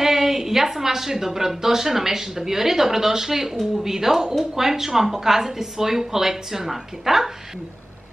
Hej, ja sam Maša i dobrodošli na Mesh the Beauty, dobrodošli u video u kojem ću vam pokazati svoju kolekciju nakita.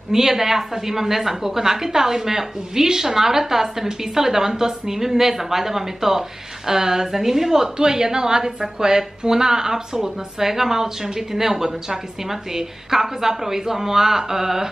Nije da ja sad imam ne znam koliko nakita, ali me u više navrata ste mi pisali da vam to snimim, ne znam, valjda vam je to e, zanimljivo. Tu je jedna ladica koja je puna apsolutno svega, malo će mi biti neugodno čak i snimati kako zapravo izgleda moja... E,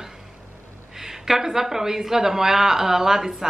kako zapravo izgleda moja e, ladica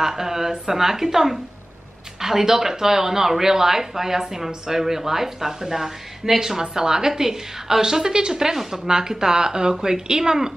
sa nakitom. Ali dobro, to je ono real life, a ja imam svoj real life, tako da nećemo se lagati. E, što se tiče trenutnog nakita e, kojeg imam,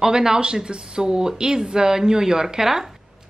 ove naušnice su iz New Yorkera.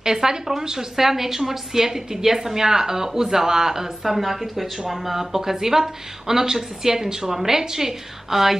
E sad je problem što se ja neću moći sjetiti gdje sam ja e, uzela sam nakit koji ću vam pokazivat. Onog čeg se sjetim ću vam reći.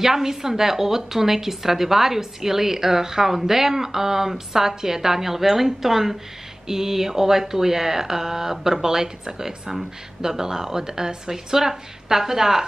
Ja mislim da je ovo tu neki Stradivarius ili H&M. Sat je Daniel Wellington i ovaj tu je uh, brboletica kojeg sam dobila od uh, svojih cura. Tako da,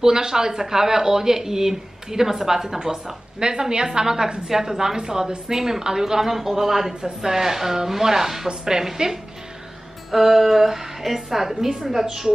puno šalica kave ovdje i idemo se baciti na posao. Ne znam nije sama kako sam si ja to zamislila da snimim, ali uglavnom ova ladica se mora pospremiti. E sad, mislim da ću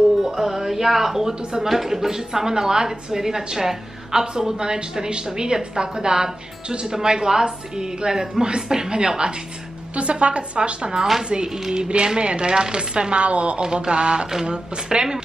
ja ovo tu sad moram približiti samo na ladicu jer inače apsolutno nećete ništa vidjeti, tako da čućete moj glas i gledajte moje spremanje ladice. Tu se fakat svašta nalazi i vrijeme je da ja to sve malo ovoga e, pospremim.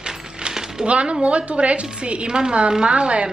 Uglavnom u ovoj tu vrećici imam e, male e,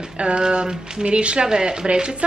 mirišljave vrećice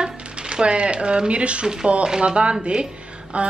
koje mirišu po lavandi.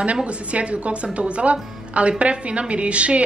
ne mogu se sjetiti kog sam to uzela, ali prefino miriši.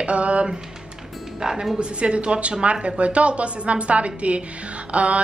da, ne mogu se sjetiti uopće marke koje je to, ali to se znam staviti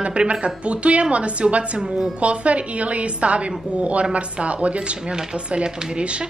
na primjer kad putujem, onda si ubacim u kofer ili stavim u ormar sa odjećem i onda to sve lijepo miriše.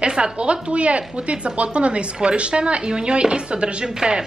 E sad, ova tu je kutica potpuno neiskorištena i u njoj isto držim te, e,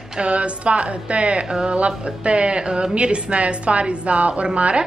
te, e, te e, mirisne stvari za ormare.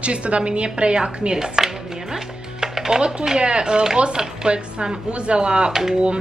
Čisto da mi nije prejak miris cijelo vrijeme. Ovo tu je vosak kojeg sam uzela u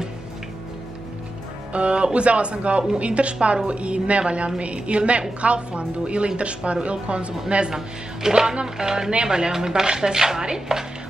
uzela sam ga u Interšparu i ne valja mi, ili ne, u Kauflandu, ili Interšparu, ili Konzumu, ne znam. Uglavnom, uh, ne valjaju mi baš te stvari.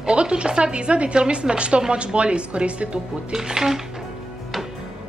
Ovo tu ću sad izvaditi, jer mislim da ću to moći bolje iskoristiti u kuticu.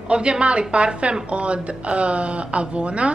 Ovdje je mali parfem od uh, Avona,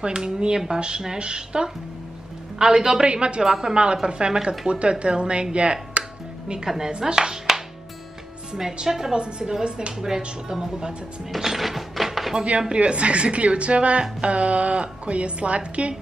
koji mi nije baš nešto. Ali dobro je imati ovakve male parfeme kad putujete ili negdje, nikad ne znaš smeće. Trebala sam si dovesti neku vreću da mogu bacati smeće. Ovdje imam privesak za ključeve uh, koji je slatki.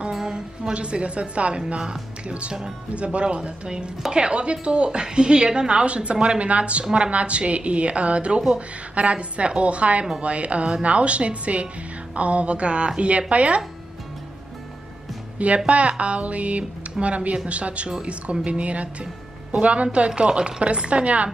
Um, možda se ga sad stavim na ključeve. Zaboravila da to imam. Ok, ovdje tu je jedna naušnica, moram, naći i uh, drugu. Radi se o HM-ovoj uh, naušnici. Ovoga, lijepa je. Lijepa je, ali moram vidjeti na šta ću iskombinirati. Uglavnom to je to od prstanja.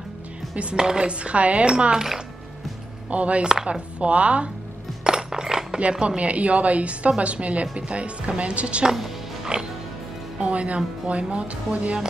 Mislim da ovo je iz H&M-a. Ova je iz Parfois. Lijepo mi je i ova isto, baš mi je lijepi taj s kamenčićem. Ovaj nemam pojma od je.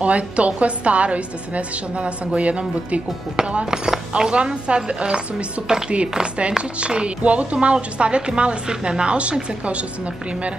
Ovo je toliko staro, isto se ne sjećam da sam ga u jednom butiku kupila. A uglavnom sad e, su mi super ti prstenčići. U ovu tu malo ću stavljati male sitne naušnice kao što su na primjer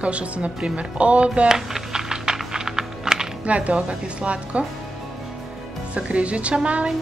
kao što su na primjer ove. Gledajte ovo kak je slatko sa križića malim.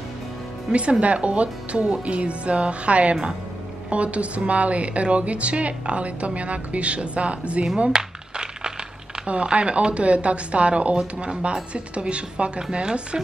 Mislim da je ovo tu iz H&M-a. Ovo tu su mali rogići, ali to mi je onak više za zimu. Uh, ajme, ovo tu je tak staro, ovo tu moram baciti, to više fakat ne nosim.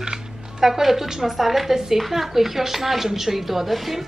Tako da tu ćemo stavljati te sitne, ako ih još nađem ću ih dodati.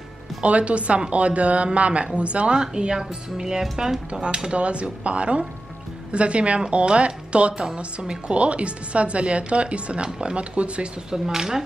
Ove tu sam od uh, mame uzela i jako su mi lijepe, to ovako dolazi u paru. Zatim imam ove, totalno su mi cool, isto sad za ljeto, isto nemam pojma od kud su, isto su od mame.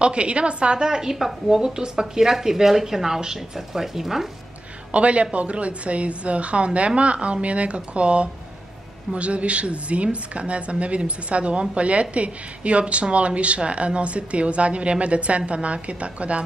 Ok, idemo sada ipak u ovu tu spakirati velike naušnice koje imam. Ova je lijepa ogrlica iz H&M-a, ali mi je nekako možda više zimska, ne znam, ne vidim se sad u ovom poljeti i obično volim više nositi u zadnje vrijeme decenta naki, tako da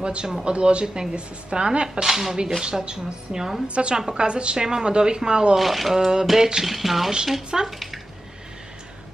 ovo ćemo odložiti negdje sa strane pa ćemo vidjeti šta ćemo s njom. Sad ću vam pokazati što imamo od ovih malo e, većih naušnica.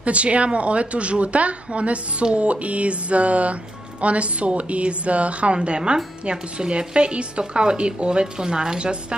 Znači imamo ove tu žute, one su iz... E, one su iz H&M-a, jako su lijepe, isto kao i ove tu naranđaste.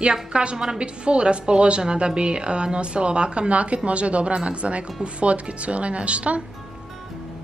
Iako kažem moram biti full raspoložena da bi e, nosila ovakav nakit, može je dobro onak za nekakvu fotkicu ili nešto.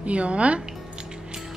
I ove.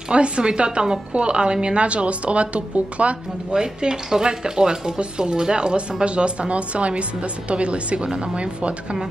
Ove su mi totalno cool, ali mi je nažalost ova tu pukla. Odvojiti. Pogledajte ove koliko su lude. Ovo sam baš dosta nosila i mislim da ste to vidjeli sigurno na mojim fotkama.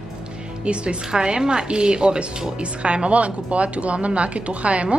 Isto iz H&M-a i ove su iz H&M-a. Volim kupovati uglavnom nakit u H&M-u.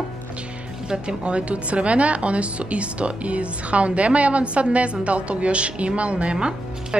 Zatim ove tu crvene, one su isto iz H&M-a. Ja vam sad ne znam da li tog još ima ili nema.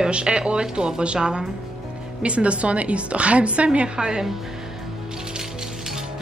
još, e, ove tu obožavam. Mislim da su one isto. H&M, sve mi je H&M.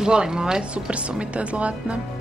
Volim ove, super su mi te zlatne.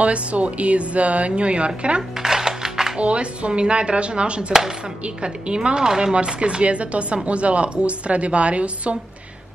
Ove su iz e, New Yorkera. Ove su mi najdraže naušnice koje sam ikad imala. Ove morske zvijezde, to sam uzela u Stradivariusu.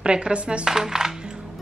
Prekrasne su.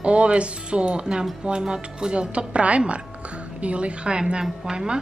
Ove su, nemam pojma otkud, je li to Primark ili H&M, nemam pojma.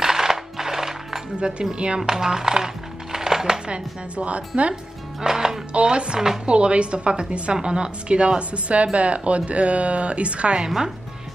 Zatim imam ovakve decentne zlatne. ove su mi cool, ove isto fakat nisam ono skidala sa sebe od, e, iz H&M-a.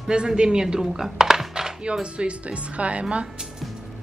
Ne znam gdje mi je druga. I ove su isto iz H&M-a.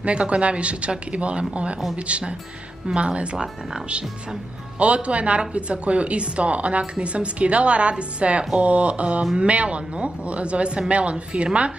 Nekako najviše čak i volim ove obične male zlatne naušnice. Ovo tu je narukvica koju isto onak nisam skidala. Radi se o e, Melonu, zove se Melon firma.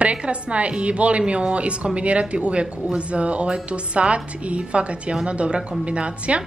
Prekrasna i volim ju iskombinirati uvijek uz ovaj tu sat i fakat je ona dobra kombinacija.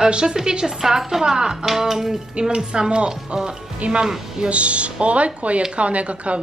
E, što se tiče satova, imam samo, e, imam još ovaj koji je kao nekakav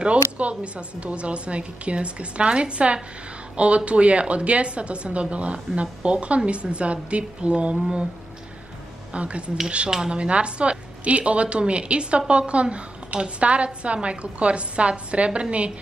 rose gold, mislim da sam to uzela sa neke kineske stranice. Ovo tu je od Gesa, to sam dobila na poklon, mislim za diplomu kad sam završila novinarstvo. I ovo tu mi je isto poklon od staraca, Michael Kors sat srebrni,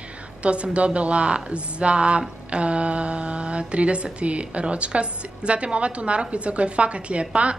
to sam dobila za 30. E, ročkas. Zatim ova tu narukvica koja je fakat lijepa, e,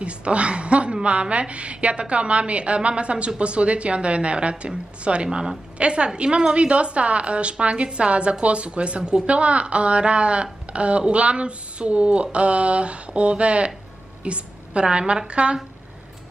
isto od mame. Ja to kao mami, e, mama sam ću posuditi i onda joj ne vratim. Sorry mama. E sad, imamo vi dosta špangica za kosu koje sam kupila. uglavnom su ove iz Primarka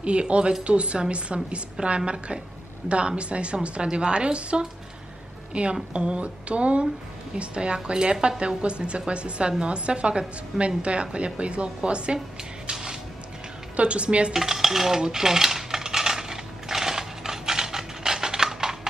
i ove tu su, ja mislim, iz Primarka. Da, mislim da sam u Stradivariusu. Imam ovu tu. Isto je jako lijepa, te ukosnice koje se sad nose. Fakat meni to jako lijepo izgleda u kosi. To ću smjestiti u ovu tu.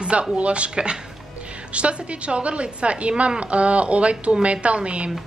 Za uloške. Što se tiče ogrlica, imam uh, ovaj tu metalni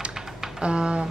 uh,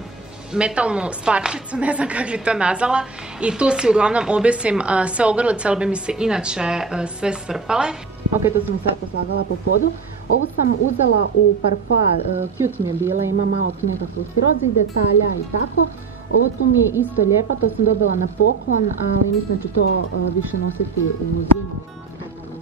metalnu stvarčicu, ne znam kako bi to nazvala. I tu si uglavnom objesim sve ogrlice, ali bi mi se inače sve svrpale. Ok, to sam sad poslagala po podu. Ovu sam uzela u Parfois, cute mi je bila, ima malo tu nekakvih detalja i tako. Ovo tu mi je isto lijepa, to sam dobila na poklon, ali mislim da ću to više nositi u zimu,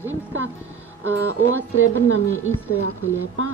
zimska. Ova srebrna mi je isto jako lijepa,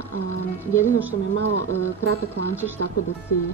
jedino što mi je malo e, kratak lančić tako da si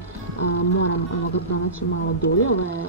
moram ga pronaći malo dulje, ova je e,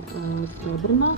srebrna.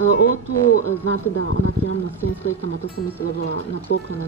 Ovo tu, e, znate da onak imam na svim slikama, to sam mislim dobila na poklon na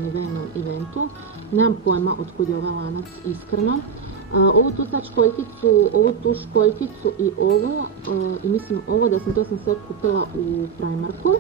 eventu. Nemam pojma otkud je ovaj lanac iskreno. Ovu tu sad školjkicu, ovu tu školjkicu i ovo, i mislim ovo da sam to sam sve kupila u Primarku.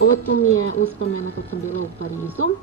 Ovo tu mi je uspomena kad sam bila u Parizu.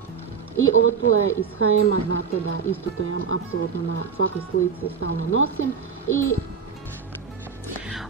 I ovo tu je iz H&M-a, znate da isto to imam apsolutno na svakoj slici stalno nosim. I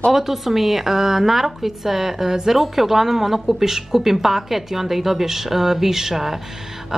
ovo tu su mi uh, narukvice uh, za ruke, uglavnom ono kupiš, kupim paket i onda ih dobiješ uh, više.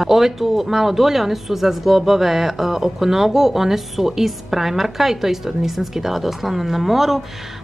Ove tu malo dulje, one su za zglobove oko nogu, one su iz Primarka i to isto nisam skidala doslovno na moru.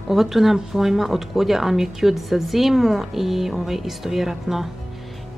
Ovo tu nemam pojma od je, ali mi je cute za zimu i ovaj isto vjerojatno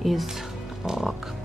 iz ovog.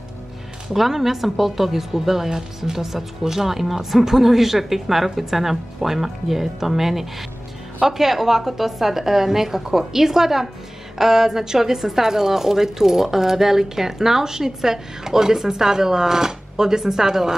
Uglavnom ja sam pol tog izgubila, ja sam to sad skužala, imala sam puno više tih narukvica, nemam pojma gdje je to meni. Ok, ovako to sad e, nekako izgleda. E, znači ovdje sam stavila ove tu e, velike naušnice, ovdje sam stavila Ovdje sam stavila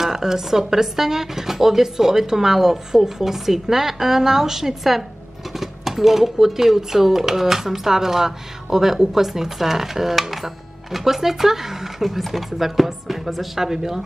svo prstanje, ovdje su ove tu malo full full sitne naušnice. U ovu kutijucu sam stavila ove ukosnice za ukosnica, ukosnica za kosu, nego za šta bi bilo.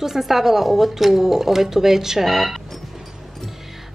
tu sam stavila tu, ove tu veće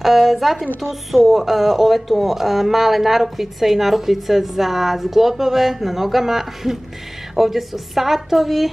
E, zatim tu su e, ove tu e, male narukvice i narukvice za zglobove na nogama. Ovdje su satovi.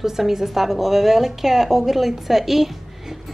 Tu sam i zastavila ove velike ogrlice i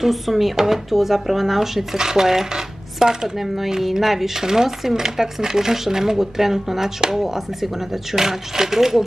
tu su mi ove tu zapravo naušnice koje svakodnevno i najviše nosim. Tako sam tužna što ne mogu trenutno naći ovu, ali sam sigurna da ću naći tu drugu.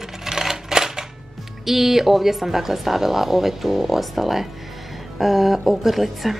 I ovdje sam dakle stavila ove tu ostale uh, ogrlice.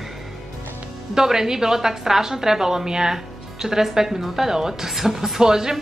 Dobro, nije bilo tak strašno, trebalo mi je 45 minuta da ovo tu sve posložim.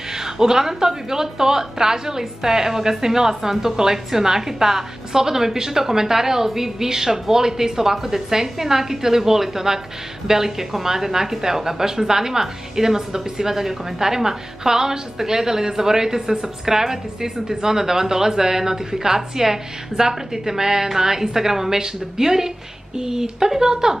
Uglavnom to bi bilo to, tražili ste, evo ga snimila sam vam tu kolekciju nakita. Slobodno mi pišite u komentare ali vi više volite isto ovako decentni nakit ili volite onak velike komade nakita, evo ga, baš me zanima. Idemo se dopisivati dalje u komentarima. Hvala vam što ste gledali, ne zaboravite se subscribe i stisnuti zvona da vam dolaze notifikacije. Zapratite me na Instagramu Mention the Beauty i to bi bilo to.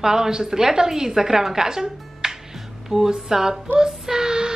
Hvala vam što ste gledali i za kraj vam kažem Puça, puça!